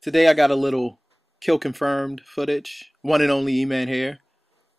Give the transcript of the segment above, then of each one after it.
Today I got a little kill confirmed footage. One and only E-Man here.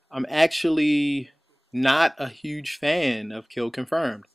I'm actually not a huge fan of kill confirmed,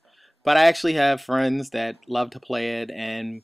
but I actually have friends that love to play it, and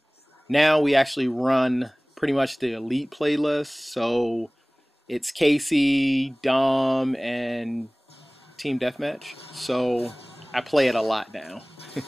now we actually run pretty much the elite playlist. So it's KC, Dom, and Team Deathmatch. So I play it a lot now.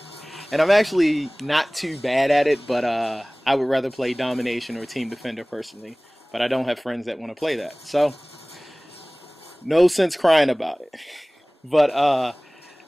and I'm actually not too bad at it, but uh, I would rather play Domination or Team Defender personally. But I don't have friends that want to play that. So, no sense crying about it. But uh,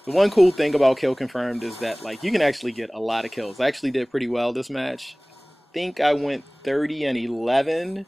the one cool thing about Kill Confirmed is that like you can actually get a lot of kills. I actually did pretty well this match. I think I went 30 and 11.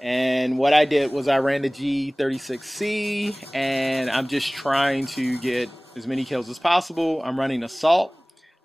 And what I did was I ran the G36C and I'm just trying to get as many kills as possible. I'm running Assault,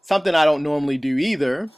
something I don't normally do either.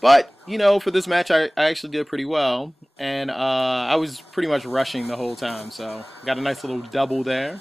But, you know, for this match, I, I actually did pretty well. And uh, I was pretty much rushing the whole time. So, got a nice little double there.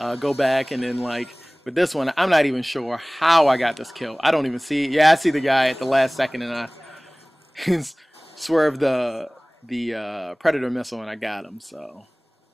Uh, go back and then, like, with this one, I'm not even sure how I got this kill. I don't even see Yeah, I see the guy at the last second and I swerve the the uh, Predator missile and I got him. So,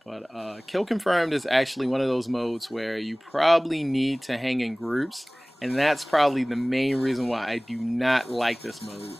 But uh, Kill Confirmed is actually one of those modes where you probably need to hang in groups and that's probably the main reason why I do not like this mode.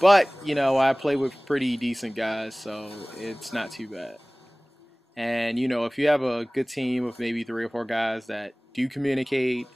But, you know, I play with pretty decent guys, so it's not too bad. And, you know, if you have a good team of maybe three or four guys that do communicate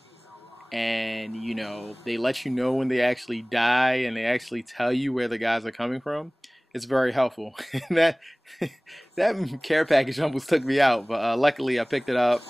and, you know, they let you know when they actually die and they actually tell you where the guys are coming from, it's very helpful. that that care package almost took me out, but uh, luckily I picked it up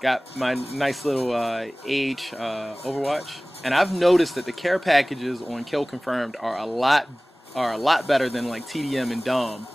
got my nice little uh, age uh, Overwatch, and I've noticed that the care packages on Kill Confirmed are a lot are a lot better than like TDM and Dom.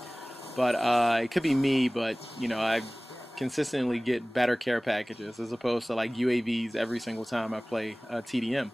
But uh, it could be me, but you know I consistently get better care packages as opposed to like UAVs every single time I play uh, TDM.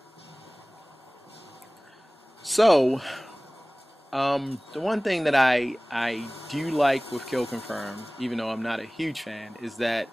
So, um, the one thing that I I do like with Kill Confirmed, even though I'm not a huge fan, is that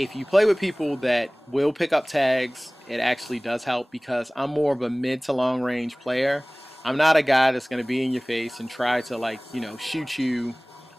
if you play with people that will pick up tags, it actually does help because I'm more of a mid to long range player. I'm not a guy that's going to be in your face and try to like, you know, shoot you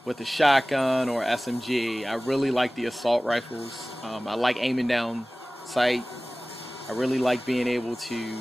with a shotgun or SMG. I really like the assault rifles. Um, I like aiming down sight. I really like being able to,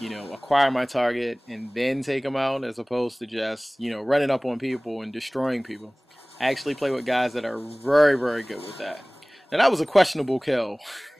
you know, acquire my target and then take them out as opposed to just, you know, running up on people and destroying people. I actually play with guys that are very, very good with that. Now that was a questionable kill,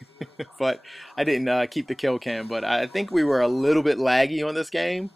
but I didn't uh, keep the kill cam. But I think we were a little bit laggy on this game.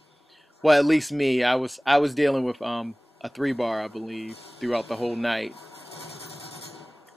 Well, at least me. I was I was dealing with um, a three bar, I believe, throughout the whole night.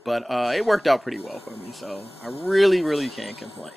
But uh, it worked out pretty well for me, so I really, really can't complain.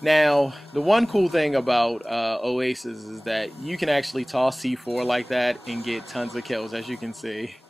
Now, the one cool thing about uh, Oasis is that you can actually toss C4 like that and get tons of kills, as you can see.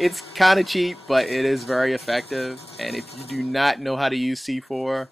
it's kind of cheap, but it is very effective. And if you do not know how to use C4,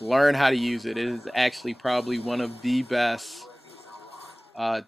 learn how to use it. It is actually probably one of the best uh,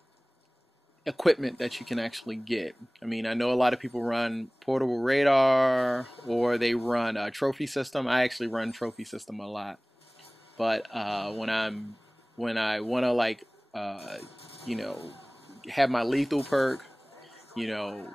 equipment that you can actually get. I mean, I know a lot of people run portable radar or they run a trophy system. I actually run trophy system a lot, but uh, when I'm when I want to like uh, you know have my lethal perk, you know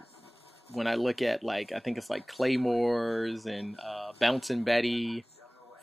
when I look at like I think it's like Claymores and uh, Bouncing Betty,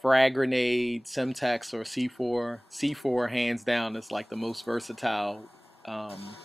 Frag Grenade, Semtex, or C4. C4 hands down is like the most versatile um,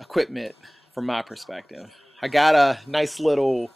equipment from my perspective. I got a nice little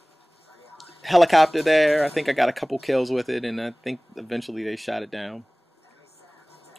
helicopter there. I think I got a couple kills with it, and I think eventually they shot it down.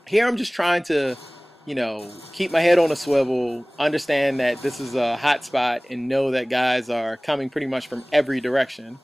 Here I'm just trying to you know, keep my head on a swivel, understand that this is a hot spot, and know that guys are coming pretty much from every direction.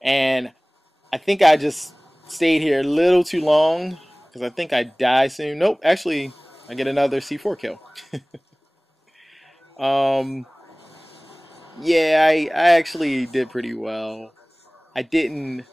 And I think I just stayed here a little too long because I think I die soon. Nope, actually, I get another C4 kill. um, yeah, I, I actually did pretty well. I didn't,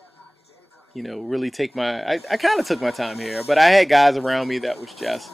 you know, really take my. I, I kind of took my time here, but I had guys around me that was just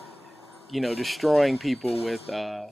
you know, destroying people with, uh,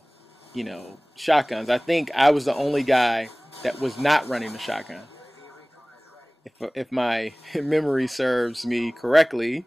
you know, shotguns. I think I was the only guy that was not running the shotgun. If, if my memory serves me correctly,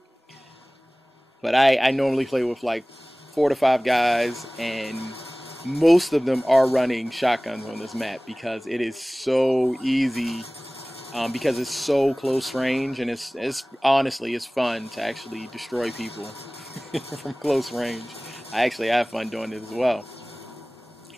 but I, I normally play with like four to five guys, and most of them are running shotguns on this map because it is so easy. Um, because it's so close range, and it's it's honestly it's fun to actually destroy people from close range. I actually have fun doing it as well.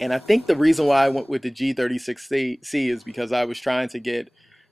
And I think the reason why I went with the G36C is because I was trying to get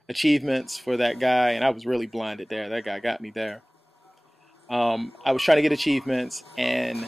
achievements for that guy, and I was really blinded there. That guy got me there. Um, I was trying to get achievements, and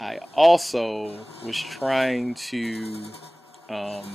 I also was trying to um,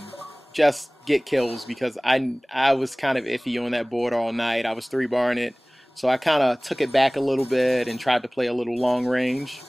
just get kills because I I was kind of iffy on that board all night. I was three barring it, so I kind of took it back a little bit and tried to play a little long range.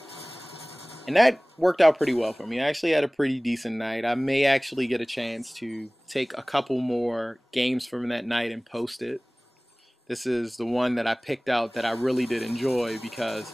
And that worked out pretty well for me. I actually had a pretty decent night. I may actually get a chance to take a couple more games from that night and post it. This is the one that I picked out that I really did enjoy because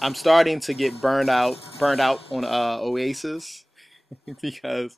I'm starting to get burned out burned out on uh, Oasis because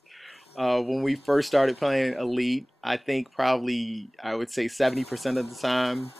uh, when we first started playing Elite, I think probably I would say 70% of the time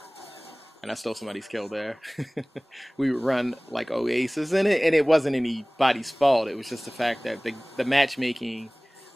and I stole somebody's kill there. we run like Oasis, in it and it wasn't anybody's fault. It was just the fact that the the matchmaking,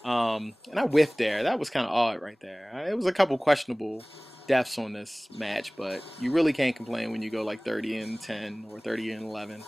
um, and I whiffed there. That was kind of odd right there. It was a couple questionable deaths on this match, but you really can't complain when you go like 30 and 10 or 30 and 11.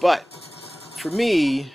But for me,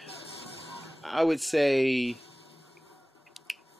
I would say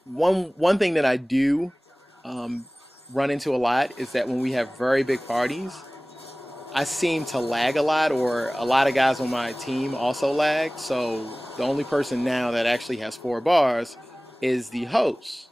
one one thing that I do um, run into a lot is that when we have very big parties, I seem to lag a lot, or a lot of guys on my team also lag. So the only person now that actually has four bars is the host.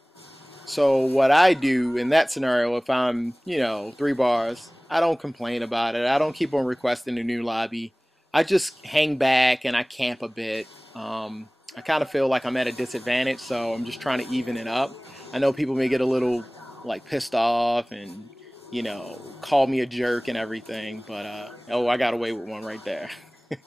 So what I do in that scenario, if I'm, you know, three bars, I don't complain about it. I don't keep on requesting a new lobby. I just hang back and I camp a bit. Um, I kind of feel like I'm at a disadvantage, so I'm just trying to even it up. I know people may get a little like pissed off and you know call me a jerk and everything but uh, oh i got away with one right there.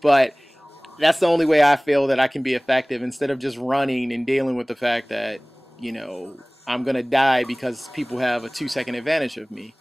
But that's the only way i feel that i can be effective instead of just running and dealing with the fact that you know i'm gonna die because people have a two second advantage of me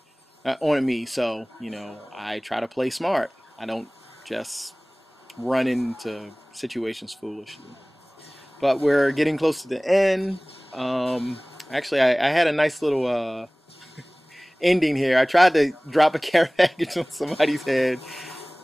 uh, on me. So you know i try to play smart. I don't just run into situations foolishly. But we're getting close to the end. Um, Actually, I, I had a nice little uh, ending here. I tried to drop a care package on somebody's head.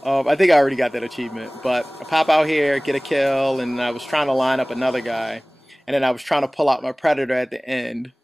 Um, I think I already got that achievement, but I pop out here, get a kill, and I was trying to line up another guy, and then I was trying to pull out my predator at the end.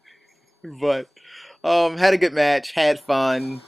But um, had a good match, had fun.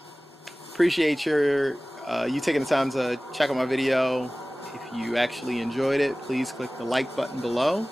Appreciate your uh, you taking the time to check out my video. If you actually enjoyed it, please click the like button below,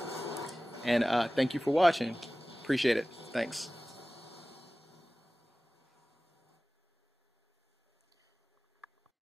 and uh, thank you for watching. Appreciate it. Thanks.